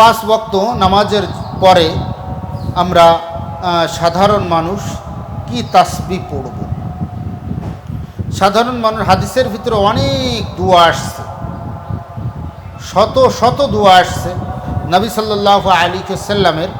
পাঁচ বক্ত নামাজের পরে আমরা সাধারণ মানুষ কি তাসবি পড়ব? সাধারণ মানুষ, হাদিসের ভিতরে অনেক দোয়া আসছে। শত শত দোয়া আসছে। নবী সাল্লাহ আলী সাল্লামের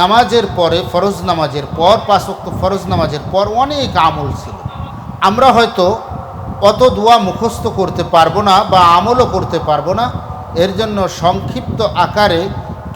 নামাজের পরে, ফরজ নামাজের পর, পাঁচ ওয়াক্ত ফরজ নামাজের পর অনেক আমল ছিল। আমরা হয়তো অত দোয়া মুখস্থ করতে পারব না বা আমলও করতে পারব না। এর জন্য সংক্ষিপ্ত আকারে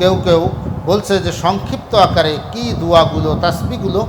কেউ কেউ বলছে যে সংক্ষিপ্ত আকারে কি দোয়াগুলো তাসবিগুলো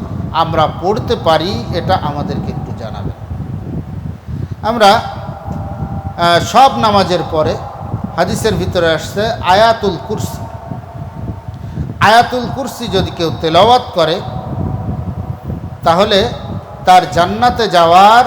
আমরা পড়তে পারি, এটা আমাদেরকে একটু জানাবেন। আমরা সব নামাজের পরে হাদিসের ভিতরে আসছে আয়াতুল কুরসি। আয়াতুল কুরসি যদি কেউ তেলাওয়াত করে, তাহলে তার জান্নাতে যাওয়ার,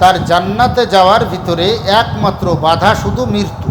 তার জান্নাতে যাওয়ার ভিতরে একমাত্র বাধা শুধু মৃত্যু।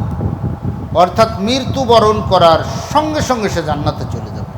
অর্থাৎ মৃত্যুবরণ করার সঙ্গে সঙ্গে সে জান্নাতে চলে যাবে।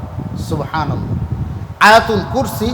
সুবহান আয়াতুল কুরসি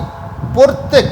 প্রত্যেক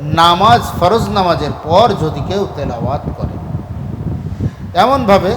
নামাজ, ফরজ নামাজের পর যদি কেউ তেলাওয়াত করে। এমনভাবে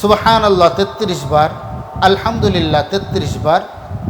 সুবহান আল্লাহ তেত্রিশ বার, আলহামদুলিল্লাহ তেত্রিশ বার,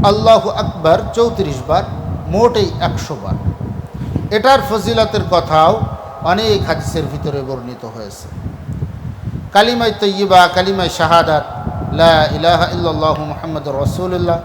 আল্লাহ আকবার চৌত্রিশ বার, মোটেই একশো বার। এটার ফজিলতের কথাও অনেক হাদিসের ভিতরে বর্ণিত হয়েছে। কালিমাই তৈয়বা কালিমাই শাহাদাত, লা ইলাহা মুহাম্মদ রসুল্লাহ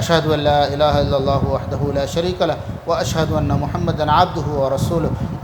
আশহাদু আল্লাহ ইলাহা ইল্লাল্লাহ ওয়াহদাহু লা শারীকা লাহ ওয়া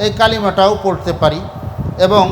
এই কালিমাটাও পড়তে পারি এবং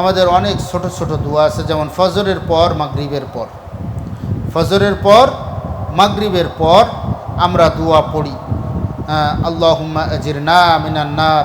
আমাদের অনেক ছোট ছোট দোয়া আছে, যেমন ফজরের পর, মাগরিবের পর। ফজরের পর, মাগরিবের পর আমরা দোয়া পড়ি। আল্লাহুম্মা আজিরনা মিনান নার,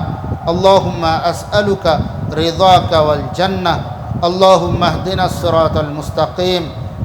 আল্লাহুম্মা আসআলুকা রিদাকা ওয়াল জান্নাহ আল্লাহুম্মা আসরাত আল মুস্তাকিম।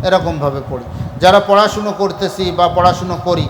এরকমভাবে পড়ি। যারা পড়াশুনো করতেছি বা পড়াশুনো করি,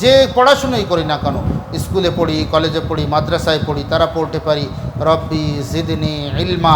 যে পড়াশুনোই করি না কেন, স্কুলে পড়ি, কলেজে পড়ি, মাদ্রাসায় পড়ি, তারা পড়তে পারি, রব্বি জিদনি ইলমা,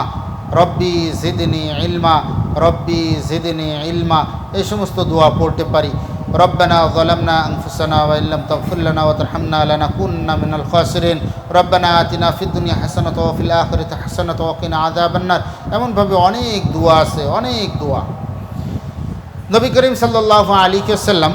রব্বি জিদনি ইলমা, রব্বি জিদিনি ইলমা, এই সমস্ত দোয়া পড়তে পারি। ربنا ظلمنا أنفسنا وإن لم تغفر لنا وترحمنا لنكونن من الخاسرين ربنا آتنا في الدنيا حسنة وفي الآخرة حسنة وقنا عذاب النار এমনভাবে অনেক দোয়া আছে অনেক দোয়া নবী করিম সাল্লাহ আলী সাল্লাম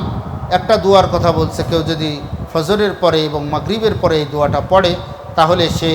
একটা দোয়ার কথা বলছে কেউ যদি ফজরের পরে এবং মাগরিবের পরে এই দোয়াটা পড়ে তাহলে সে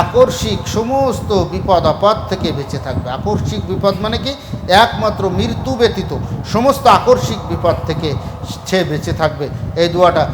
আকর্ষিক সমস্ত বিপদ আপদ থেকে বেঁচে থাকবে। আকর্ষিক বিপদ মানে কি? একমাত্র মৃত্যু ব্যতীত সমস্ত আকর্ষিক বিপদ থেকে সে বেঁচে থাকবে। এই দোয়াটা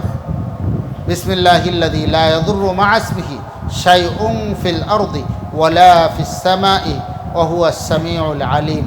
বিসমিল্লাহিল্লাদি লা ইয়াদুররু মা ইসমিহি শাইউন ফিল আরদি ওয়ালা ফিস সামাই ওয়া সামিউল আলিম।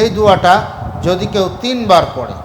এই দোয়াটা যদি কেউ তিনবার পড়ে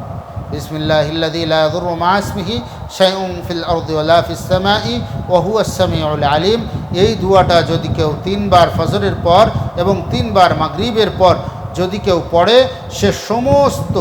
বিসমিল্লাহিল্লাদি লা ইয়াদুররু মা ইসমিহি শাইউন ফিল আরদি ওয়ালা ফিস সামাই ওয়া হুয়া সামিউল আলিম এই দুয়াটা যদি কেউ তিনবার ফজরের পর এবং তিনবার মাগরিবের পর যদি কেউ পড়ে, সে সমস্ত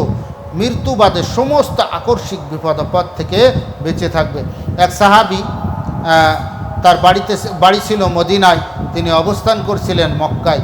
মৃত্যুবাদে সমস্ত আকর্ষিক বিপদাপদ থেকে বেঁচে থাকবে। এক সাহাবি তার বাড়িতে বাড়ি ছিল মদিনায়। তিনি অবস্থান করছিলেন মক্কায়।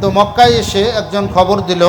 তো মক্কায় এসে একজন খবর দিল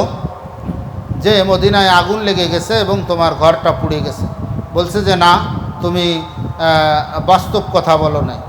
যে, মদিনায় আগুন লেগে গেছে এবং তোমার ঘরটা পুড়ে গেছে। বলছে যে, না, তুমি বাস্তব কথা বলো নাই।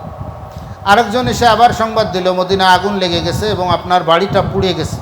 আরেকজন এসে আবার সংবাদ দিল মদিনা আগুন লেগে গেছে এবং আপনার বাড়িটা পুড়ে গেছে।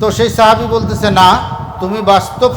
তো সেই সাহাবি বলতেছে, না, তুমি বাস্তব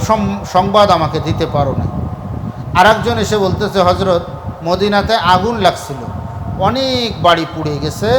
সংবাদ আমাকে দিতে পারো না। আরেকজন এসে বলতেছে হজরত মদিনাতে আগুন লাগছিল। অনেক বাড়ি পুড়ে গেছে,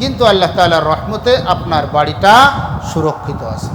কিন্তু আল্লাহ তালার রহমতে আপনার বাড়িটা সুরক্ষিত আছে।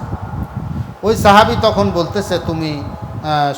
ওই সাহাবি তখন বলতেছে, তুমি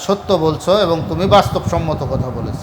সত্য বলছো এবং তুমি বাস্তবসম্মত কথা বলেছ।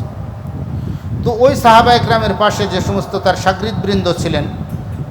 তো ওই সাহাবা একরামের পাশে যে সমস্ত তার বৃন্দ ছিলেন,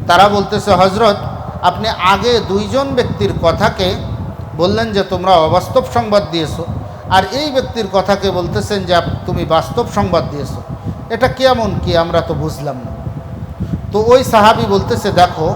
তারা বলতেছে হজরত আপনি আগে দুইজন ব্যক্তির কথাকে বললেন যে তোমরা অবাস্তব সংবাদ দিয়েছ, আর এই ব্যক্তির কথাকে বলতেছেন যে তুমি বাস্তব সংবাদ দিয়েছ। এটা কেমন কি আমরা তো বুঝলাম না। তো ওই সাহাবি বলতেছে, দেখো,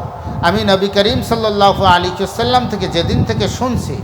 আমি নবী করিম সাল্লাহ আলী সাল্লাম থেকে যেদিন থেকে শুনছি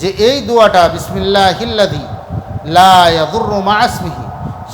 যে এই দোয়াটা বিসমিল্লাহ হিল্লাদি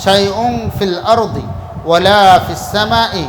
শাইউন ফিল আরদি ওয়ালা ফিস সামাই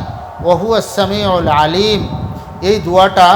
ওয়া হুয়া সামিউল আলিম। এই দোয়াটা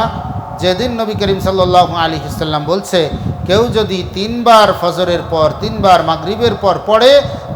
যেদিন নবী করিম সাল্লাহ আলী ইসাল্লাম বলছে, কেউ যদি তিনবার ফজরের পর, তিনবার মাগরিবের পর পড়ে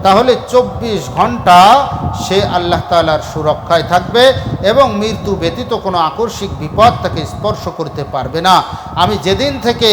তাহলে চব্বিশ ঘণ্টা সে আল্লাহ তালার সুরক্ষায় থাকবে এবং মৃত্যু ব্যতীত কোনো আকস্মিক বিপদ তাকে স্পর্শ করতে পারবে না। আমি যেদিন থেকে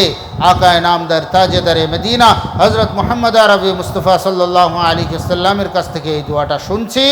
আকায় নামদার তাজেদার তাজেদারে মেদিনা হজরত মোহাম্মদ আরবি মুস্তফা সাল্লাহ আলী সাল্লামের কাছ থেকে এই দোয়াটা শুনছি,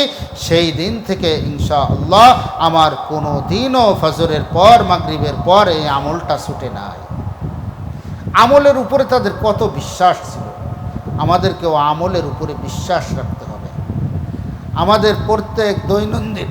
সেই দিন থেকে ইনশা আল্লাহ আমার কোনো দিনও ফজরের পর, মাগরিবের পর এই আমলটা ছুটে নাই। আমলের উপরে তাদের কত বিশ্বাস ছিল। আমাদেরকেও আমলের উপরে বিশ্বাস রাখতে হবে। আমাদের প্রত্যেক দৈনন্দিন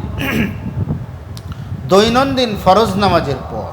দৈনন্দিন ফরজ নামাজের পর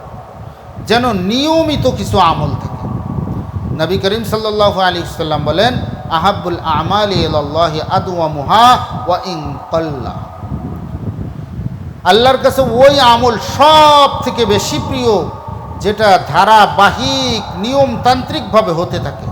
যেন নিয়মিত কিছু আমল থাকে। নবী করিম সাল্লাহ আলী সাল্লাম বলেন আহাবুল আমাল আল্লাহ আদুয়া মুহা ওয়া আল্লাহর কাছে ওই আমল সব থেকে বেশি প্রিয়, যেটা ধারাবাহিক, নিয়মতান্ত্রিকভাবে হতে থাকে।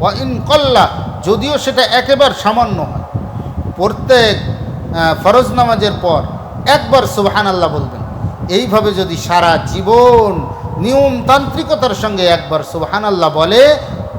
ওয়া ইন কল্লা, যদিও সেটা একেবারে সামান্য হয়। প্রত্যেক ফরজ নামাজের পর একবার সুবহান আল্লাহ বলবেন। এইভাবে যদি সারা জীবন নিয়মতান্ত্রিকতার সঙ্গে একবার সুবহান আল্লাহ বলে,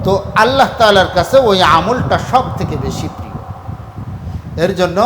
তো আল্লাহ তাআলার কাছে ওই আমলটা সব থেকে বেশি প্রিয়। এর জন্য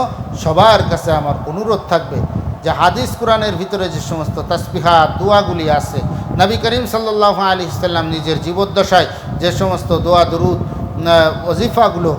সবার কাছে আমার অনুরোধ থাকবে যে হাদিস কোরআনের ভিতরে যে সমস্ত তাসবিহা দোয়াগুলি আছে, নবী করিম সাল্লাহ আলী ইসাল্লাম নিজের জীবদ্দশায় যে সমস্ত দোয়া, দরুদ ওজিফাগুলো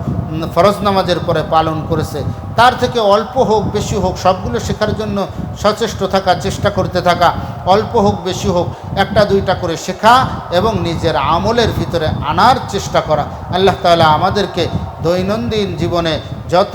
ফরজ নামাজের পরে পালন করেছে, তার থেকে অল্প হোক, বেশি হোক, সবগুলো শেখার জন্য সচেষ্ট থাকা, চেষ্টা করতে থাকা, অল্প হোক, বেশি হোক, একটা দুইটা করে শেখা এবং নিজের আমলের ভিতরে আনার চেষ্টা করা। আল্লাহ তাআলা আমাদেরকে দৈনন্দিন জীবনে যত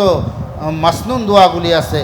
মাসনুন দোয়াগুলি আছে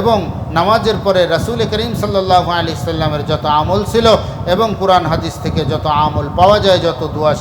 এবং নামাজের পরে রাসুল করিম সাল্লাহ আলি সাল্লামের যত আমল ছিল এবং কোরআন, হাদিস থেকে যত আমল পাওয়া যায়, যত দোয়া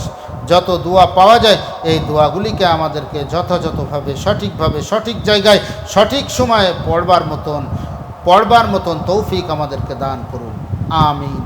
যত দোয়া পাওয়া যায়, এই দোয়াগুলিকে আমাদেরকে যথাযথভাবে, সঠিকভাবে, সঠিক জায়গায়, সঠিক সময়ে পড়বার মতন পড়বার মতন তৌফিক আমাদেরকে দান করুন। আমিন।